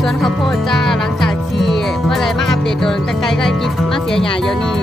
สวนข้าวโพดจ้าหลังจากที่เมื่อไรมาอัปเดตโดนแต่ไกลก็กินมาเสียหยาเดี๋ยวนี้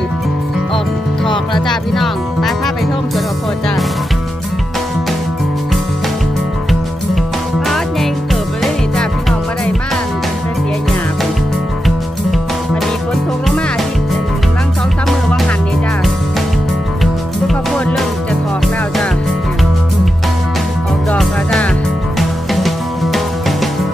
ออก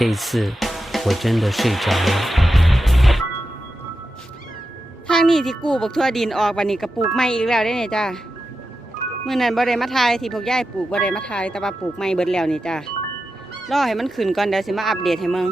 这一次我真的睡着了。 ทางนี้ที่กู้บักทั่วดินออกบันนี้ก็ปลูกไม้อีกแล้วได้เนี่ยจ้าเมื่อนั้นบ่ได้มาทายที่พวกย่ายปลูกบ่ได้มาทายแต่ว่าปลูกไม้เบิดแล้วนี่จ้ารอให้มันขึ้นก่อนเดี๋ยวสิมาอัปเดตให้มึง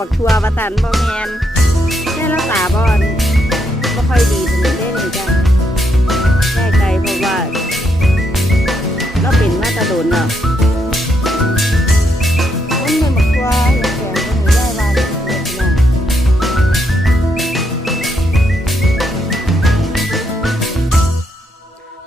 บักทัวว่าตันบ่แมนย่รักษาบอนบ่ค่อยดีเป็นเด้นี่จ้ะย่ายไกลเพราะว่าเราเป็นมาตะโดนเนาะมันเป็นบักทัวเห็นแสงก็หนูย่ายว่านตัวพี่น้อง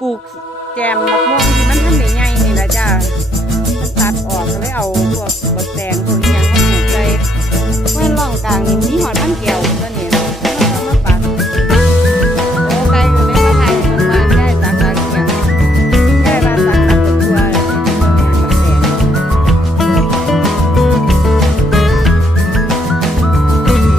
ปลูกแจมมะม่วงที่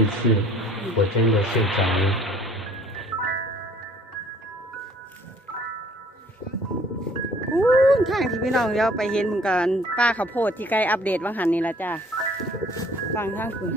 一次我真的睡着了。 อู้ทางที่พี่น้องเดี๋ยวไปเห็นเหมือนกันป้าข้าวโพดที่ใกล้อัปเดตว่างหันนี่ละจ้าฟังทางคุณ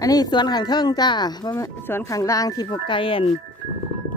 อันนี้สวนขังเทิงจ้าเพราะมันส วนขังล่างที่พวกไก่อัน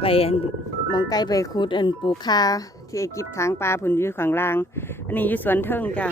ไปอันมองไก่ไปคุดอันปลูกคาที่ไอกิบทางปลาผุนอยู่ขังล่าง อันนี้อยู่สวนเทิงจ้า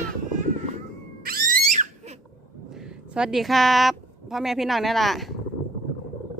สวัสดีครับพ่อแม่พี่น้องนี่ล่ะ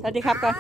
สวัสดีครับก่อน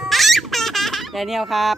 แดเนียลครับ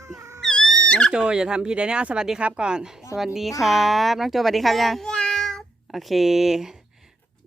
น้องโจอย่าทำพี่แดเนียลสวัสดีครับก่อน สวัสดีครับน้องโจสวัสดีครับยังโอเค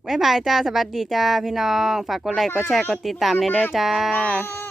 บ๊ายบายจ้าสวัสดีจ้าพี่น้อง ฝากกดไลค์กดแชร์กดติดตามในอยเด้อจ้า